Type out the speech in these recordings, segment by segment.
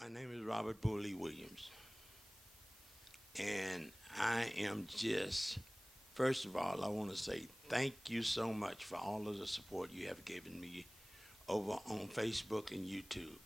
My name is Robert Boo Lee Williams. And I am just, first of all, I want to say thank you so much for all of the support you have given me over on Facebook and YouTube.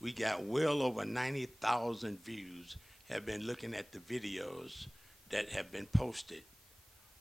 We got well over 90,000 views have been looking at the videos that have been posted,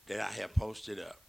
that I have posted up.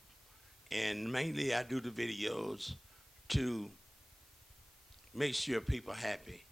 And mainly I do the videos to make sure people are happy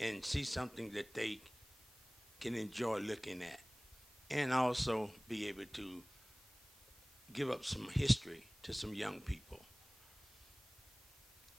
and see something that they can enjoy looking at. And also be able to give up some history to some young people.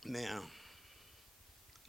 Now,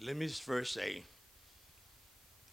let me first say,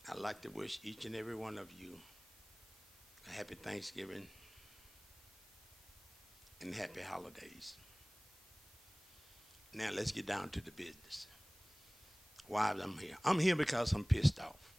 I'd like to wish each and every one of you a happy Thanksgiving and happy holidays. Now let's get down to the business. Why I'm here? I'm here because I'm pissed off.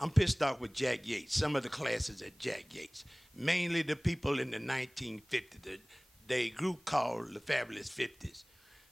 I'm pissed off with Jack Yates, some of the classes at Jack Yates, mainly the people in the 1950s, the, the group called the Fabulous 50s.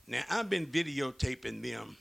Now, I've been videotaping them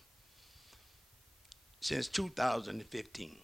since 2015.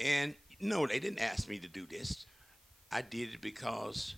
And no, they didn't ask me to do this. I did it because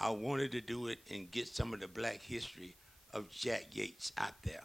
I wanted to do it and get some of the black history of Jack Yates out there.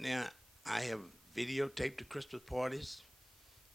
Now, I have videotaped the Christmas parties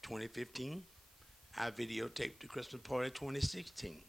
2015. I videotaped the Christmas party 2016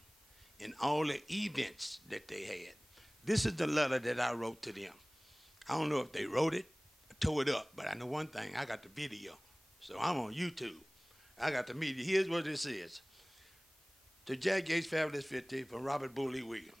and all the events that they had. This is the letter that I wrote to them. I don't know if they wrote it or tore it up, but I know one thing I got the video. So I'm on YouTube. I got the media. Here's what this is to Jack Yates Fabulous 50 from Robert Boo Lee Williams.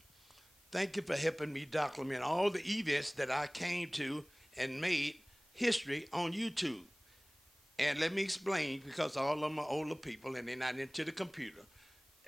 Thank you for helping me document all the events that I came to and made history on YouTube. And let me explain, because all of them are older people and they're not into the computer,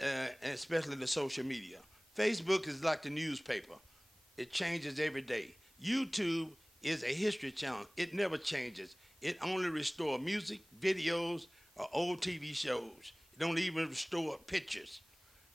uh, especially the social media. Facebook is like the newspaper. It changes every day. YouTube is a history channel. It never changes. It only restores music, videos, or old TV shows. It don't even restore pictures.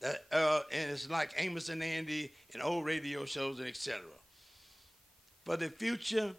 Uh, uh, and it's like Amos and Andy and old radio shows and etc. For the future,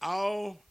all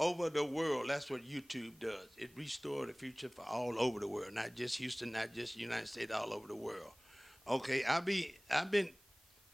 over the world, that's what YouTube does. It restores the future for all over the world, not just Houston, not just the United States, all over the world. Okay, I'll be I've been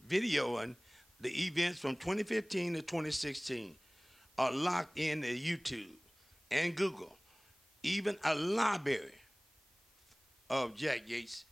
videoing the events from 2015 to 2016 are locked in to YouTube and Google, even a library of Jack Yates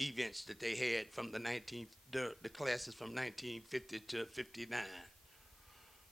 events that they had from the 19 the, the classes from 1950 to 59.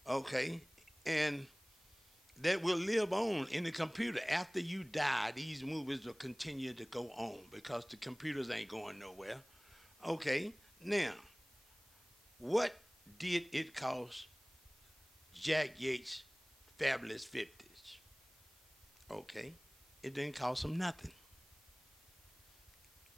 Okay, and that will live on in the computer after you die. These movies will continue to go on because the computers ain't going nowhere. Okay, now what did it cost Jack Yates Fabulous 50s? Okay, it didn't cost him nothing.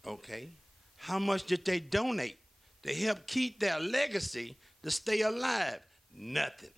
Okay, how much did they donate to help keep their legacy to stay alive? Nothing.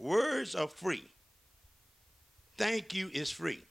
Words are free. Thank you is free.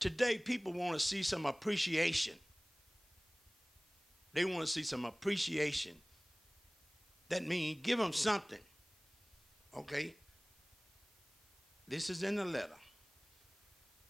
Today, people want to see some appreciation. They want to see some appreciation that means give them something. Okay? This is in the letter.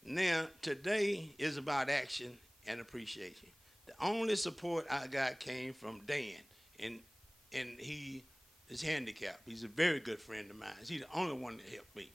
Now, today is about action and appreciation. The only support I got came from Dan, and and he is handicapped. He's a very good friend of mine. He's the only one that helped me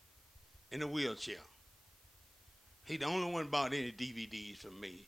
in a wheelchair. He's the only one bought any DVDs from me,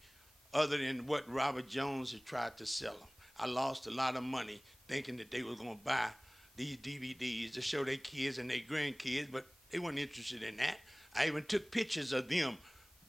other than what Robert Jones had tried to sell them. I lost a lot of money thinking that they were going to buy these DVDs to show their kids and their grandkids, but they weren't interested in that. I even took pictures of them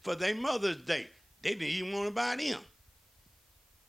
for their Mother's Day. They didn't even want to buy them.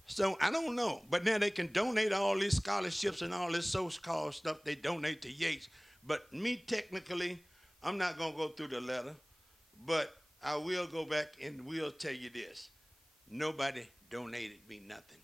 So I don't know, but now they can donate all these scholarships and all this so-called stuff they donate to Yates. But me, technically, I'm not gonna go through the letter, but I will go back and will tell you this: nobody donated me nothing.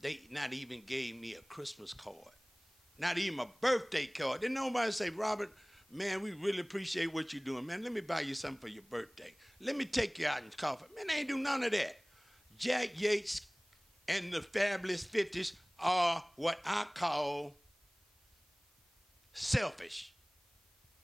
They not even gave me a Christmas card, not even a birthday card. Didn't nobody say, Robert, man, we really appreciate what you're doing, man. Let me buy you something for your birthday. Let me take you out and coffee. Man, they ain't do none of that. Jack Yates and the fabulous 50s are what I call selfish.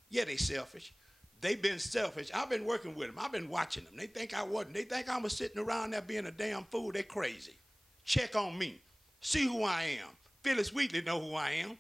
Yeah, they selfish. They've been selfish. I've been working with them. I've been watching them. They think I wasn't. They think I was sitting around there being a damn fool. They're crazy. Check on me. See who I am. Phyllis Wheatley know who I am.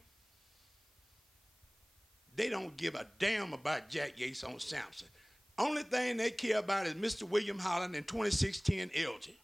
They don't give a damn about Jack Yates on Sampson. Only thing they care about is Mr. William Holland and 2610 Elgin.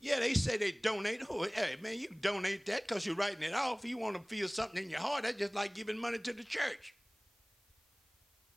Yeah, they say they donate. Oh, hey, man, you donate that because you're writing it off. You want to feel something in your heart. That's just like giving money to the church.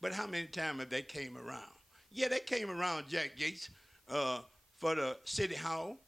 But how many times have they came around? Yeah, they came around Jack Yates uh, for the city hall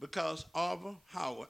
because Arthur Howard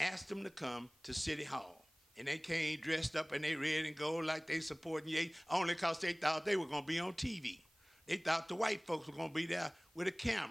asked them to come to city hall. And they came dressed up and they red and gold like they supporting Yates only because they thought they were going to be on TV. They thought the white folks were going to be there with a camera.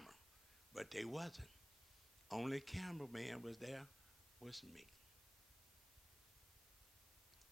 But they wasn't. Only cameraman was there was me.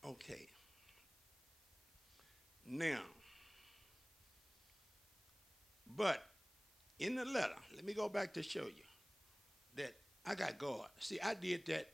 Okay. Now, but in the letter, let me go back to show you that I got God. See, I did that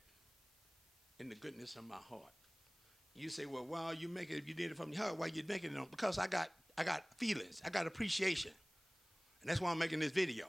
in the goodness of my heart. You say, well, why you making it? if You did it from your heart. Why you making it? Because I got, I got feelings. I got appreciation. And that's why I'm making this video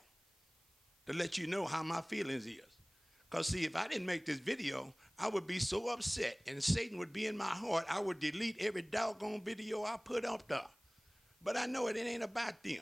to let you know how my feelings is. Because, see, if I didn't make this video, I would be so upset and Satan would be in my heart, I would delete every doggone video I put up there. But I know it, it ain't about them.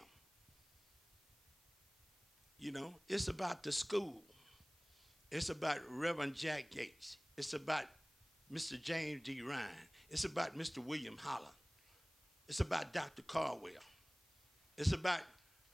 You know, it's about the school. It's about Reverend Jack Yates. It's about Mr. James D. Ryan. It's about Mr. William Holland. It's about Dr. Caldwell. It's about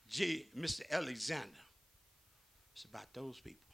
J. Mr. Alexander. It's about those people.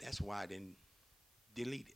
That's why I didn't delete it.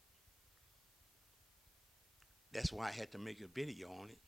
That's why I had to make a video on it.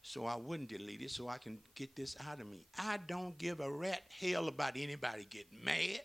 So I wouldn't delete it so I can get this out of me. I don't give a rat hell about anybody getting mad.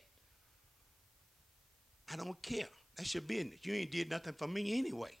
I don't care. That's your business. You ain't did nothing for me anyway.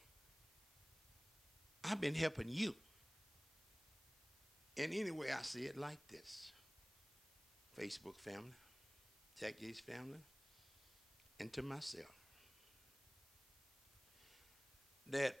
I've been helping you. And anyway, I see it like this. Facebook family, Jack Yates family, and to myself. That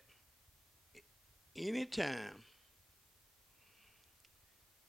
anytime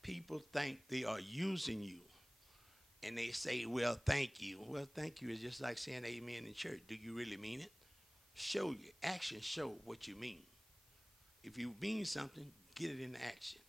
people think they are using you and they say, well, thank you. Well, thank you is just like saying amen in church. Do you really mean it? Show you. Action show what you mean. If you mean something, get it into action.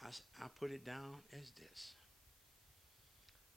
I, I put it down as this.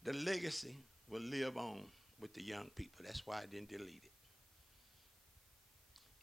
The legacy will live on with the young people. That's why I didn't delete it.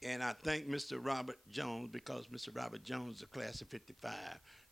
And I thank Mr. Robert Jones because Mr. Robert Jones, the class of 55,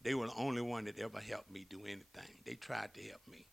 they were the only one that ever helped me do anything. They tried to help me.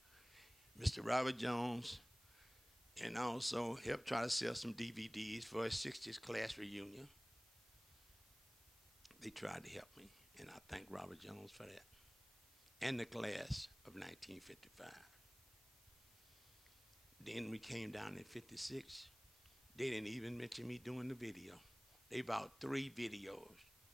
Mr. Robert Jones, and also helped try to sell some DVDs for a 60s class reunion. They tried to help me, and I thank Robert Jones for that. And the class of 1955. Then we came down in 56. They didn't even mention me doing the video. They bought three videos.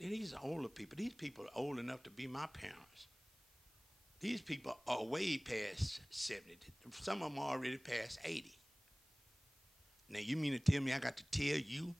And these are older people. These people are old enough to be my parents. These people are way past 70. Some of them are already past 80. Now, you mean to tell me I got to tell you,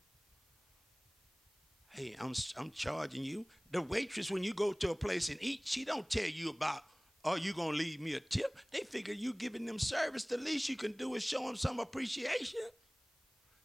hey, I'm, I'm charging you? The waitress, when you go to a place and eat, she don't tell you about, are you going to leave me a tip? They figure you giving them service. The least you can do is show them some appreciation.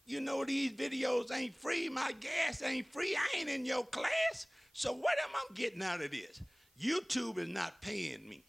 You know these videos ain't free. My gas ain't free. I ain't in your class. So what am I getting out of this? YouTube is not paying me.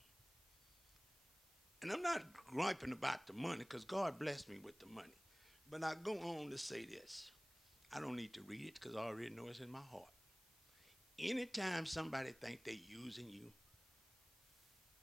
And I'm not griping about the money because God blessed me with the money. But I go on to say this. I don't need to read it because I already know it's in my heart. Anytime somebody think they're using you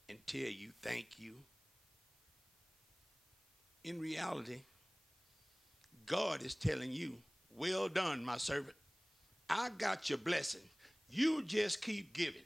and tell you thank you, in reality, God is telling you, well done, my servant. I got your blessing. You just keep giving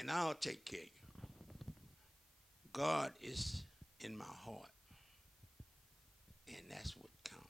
and I'll take care of you. God is in my heart, and that's what counts.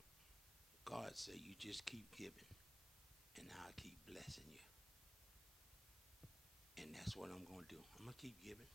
God said, You just keep giving, and I'll keep blessing. And that's what I'm going to do. I'm going to keep giving.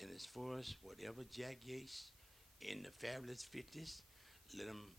And as far as whatever Jack Yates in the fabulous 50s, let them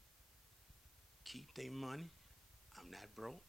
keep their money. I'm not broke.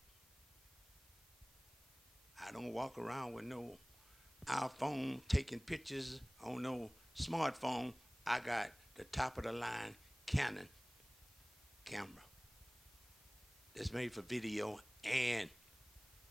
I don't walk around with no iPhone taking pictures on no smartphone. I got the top of the line Canon camera that's made for video and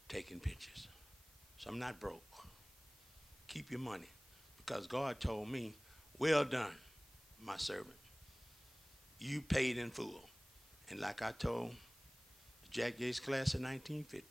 taking pictures. So I'm not broke. Keep your money because God told me, Well done, my servant. You paid in full. And like I told the Jack Yates class in 1950,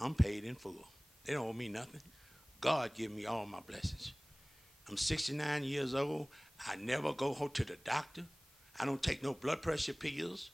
I'm paid in full. They don't owe me nothing. God give me all my blessings. I'm 69 years old. I never go home to the doctor. I don't take no blood pressure pills.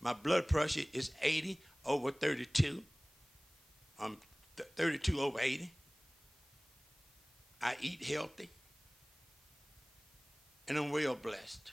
My blood pressure is 80 over 32. I'm 32 over 80. I eat healthy. And I'm well blessed.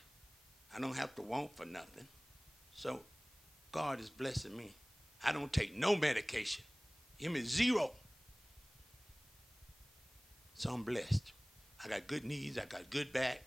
I don't have to want for nothing. So God is blessing me. I don't take no medication. Him is zero. So I'm blessed. I got good knees. I got good back.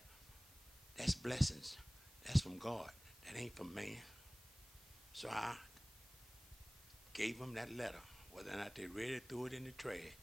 That's blessings. That's from God. That ain't from man. So I gave him that letter. Whether or not they read it, threw it in the trash.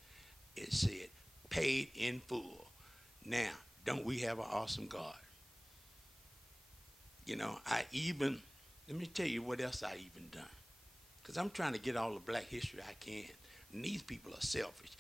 It said, paid in full. Now, don't we have an awesome God? You know, I even, let me tell you what else I even done. Because I'm trying to get all the black history I can. And these people are selfish.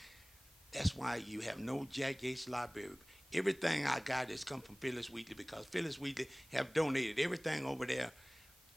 That's why you have no Jack Yates Library. Everything I got has come from Phyllis Wheatley because Phyllis Wheatley have donated everything over there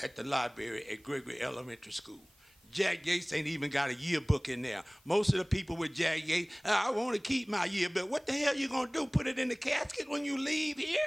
at the library at Gregory Elementary School. Jack Yates ain't even got a yearbook in there. Most of the people with Jack Yates, uh, I want to keep my yearbook. What the hell you gonna do? Put it in the casket when you leave here?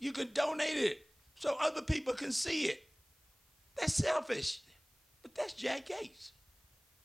You can donate it so other people can see it. That's selfish. But that's Jack Yates.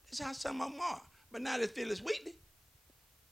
That's how some of them are. But not as Phyllis Wheatley.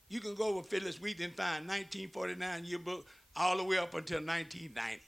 You can go over Phyllis Wheatley and find 1949 yearbook all the way up until 1990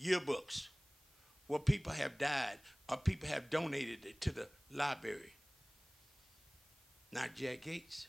yearbooks where people have died or people have donated it to the library. Not Jack Yates.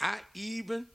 I even,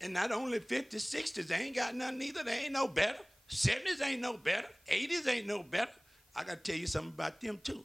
and not only 50s, 60s, they ain't got nothing either. They ain't no better. 70s ain't no better. 80s ain't no better. I got to tell you something about them too.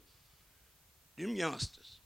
Them youngsters.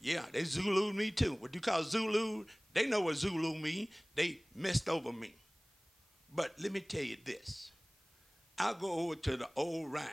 Yeah, they Zulu'd me too. What you call Zulu? They know what Zulu mean. They messed over me. But let me tell you this. I'll go over to the old Ryan,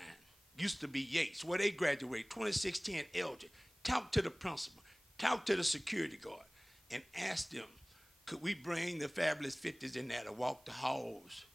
used to be Yates, where they graduated, 2610 Elgin. Talk to the principal, talk to the security guard, and ask them, could we bring the fabulous 50s in there to walk the halls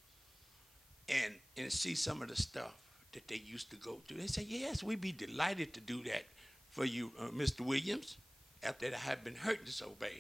and, and see some of the stuff that they used to go to? They say, yes, we'd be delighted to do that for you, uh, Mr. Williams, after I have been hurting so bad.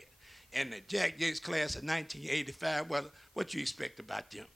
And the Jack Yates class of 1985, well, what you expect about them?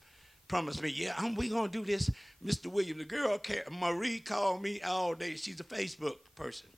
Promised me, yeah, I'm, we gonna do this, Mr. Williams. The girl, Marie, called me all day. She's a Facebook person.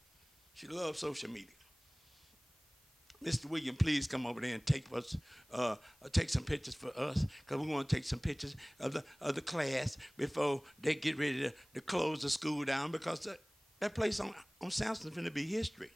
She loves social media. Mr. William, please come over there and take us, uh, take some pictures for us, because we want to take some pictures of the of the class before they get ready to, to close the school down, because that, that place on on Sampson is going to be history.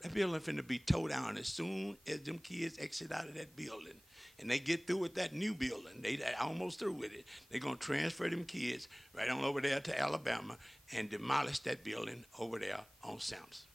That building finna be towed down as soon as them kids exit out of that building and they get through with that new building. They, almost through with it. They're gonna transfer them kids right on over there to Alabama and demolish that building over there on Sampson.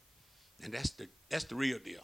And that's the that's the real deal.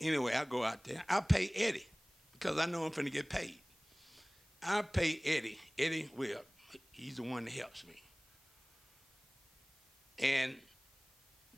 Anyway, I go out there. I pay Eddie because I know I'm finna get paid. I pay Eddie. Eddie Will. He's the one that helps me. And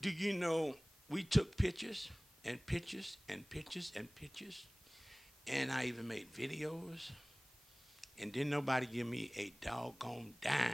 do you know we took pictures and pictures and pictures and pictures, and I even made videos, and didn't nobody give me a doggone dime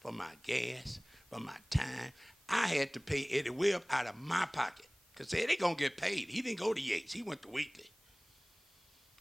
for my gas, for my time. I had to pay Eddie Webb out of my pocket because Eddie gonna get paid. He didn't go to Yates. He went to Wheatley.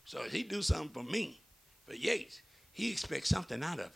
So he do something for me, for Yates, he expects something out of it.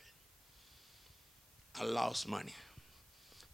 I lost money.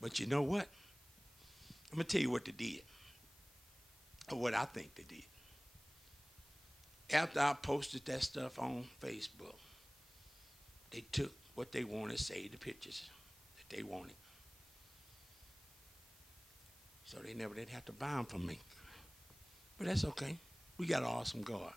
But you know what? I'm gonna tell you what they did, or what I think they did. After I posted that stuff on Facebook, they took what they wanted to say, the pictures that they wanted. So they never did have to buy them from me. But that's okay. We got an awesome God.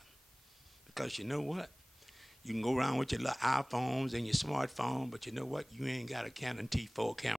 Because you know what? You can go around with your little iPhones and your smartphone, but you know what? You ain't got a Canon T4 camera.